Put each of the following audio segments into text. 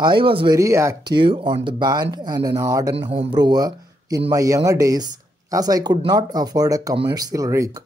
I was very active on the band and an ardent homebrewer in my younger days as I could not afford a commercial rig.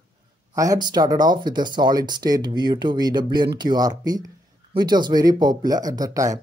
I had started off with a solid state VU2VWN QRP which was very popular at the time.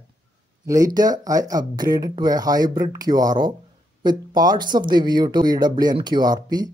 Later I upgraded to a hybrid QRO with parts of the VU2VWN QRP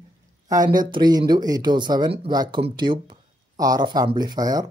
and a 3x807 vacuum tube RF amplifier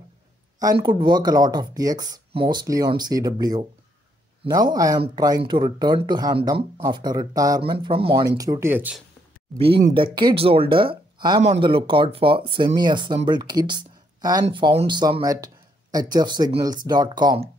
and could work a lot of DX mostly on CW. Now I am trying to return to Hamdom after retirement from Morning QTH. Being decades older, I am on the lookout for semi-assembled kits and found some at hfsignals.com.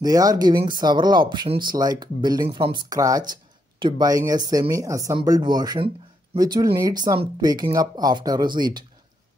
They are giving several options like building from scratch to buying a semi-assembled version which will need some tweaking up after receipt.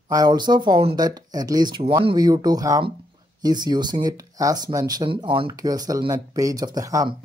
I also found that at least one VU2 ham is using it as mentioned on QSLNet page of the ham.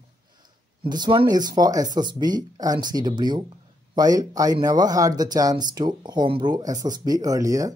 This one is for SSB and CW, while I never had the chance to homebrew SSB earlier,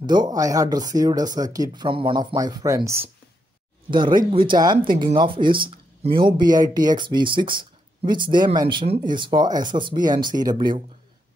though I had received a circuit from one of my friends. The rig which I am thinking of is Mu BITX V6, which they mention is for SSB and CW.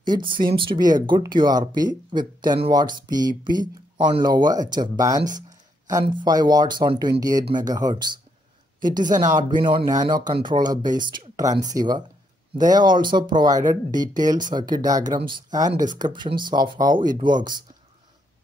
It seems to be a good QRP with 10 watts PEP on lower HF bands and 5 watts on 28 MHz. It is an Arduino Nano controller based transceiver. They have also provided detailed circuit diagrams and descriptions of how it works.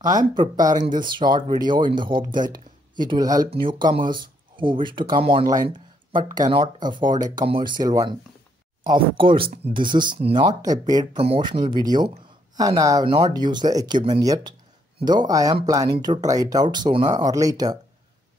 I am preparing this short video in the hope that it will help newcomers who wish to come online but cannot afford a commercial one. Of course, this is not a paid promotional video and I have not used the equipment yet though I am planning to try it out sooner or later.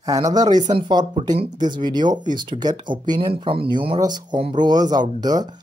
Another reason for putting this video is to get opinion from numerous homebrewers out there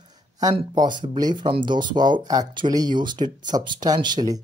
and possibly from those who have actually used it substantially.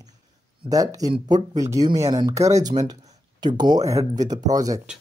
That input will give me an encouragement to go ahead with the project.